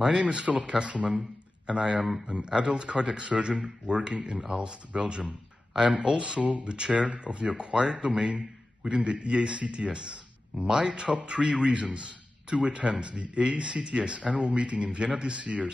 My name is Filip Casselman and I am an adult cardiac surgeon working in Aalst, Belgium. I am also the chair of the acquired domain within the EACTS. My top three reasons to attend the EACTS annual meeting in Vienna this year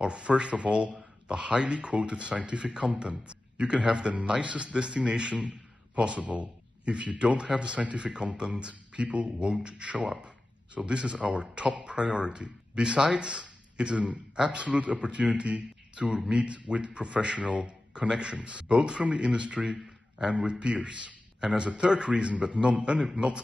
are first of all the highly quoted scientific content. You can have the nicest destination possible. If you don't have the scientific content, people won't show up. So this is our top priority. Besides, it's an absolute opportunity to meet with professional connections, both from the industry and with peers. And as a third reason, but non, un, not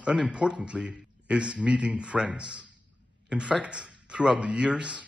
unimportantly, is meeting friends. In fact, throughout the years,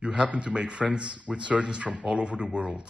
you happen to make friends with surgeons from all over the world,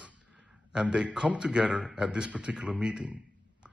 and they come together at this particular meeting.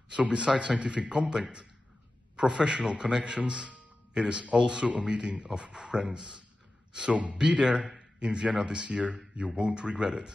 So besides scientific contact, professional connections, it is also a meeting of friends. So be there in Vienna this year. You won't regret it.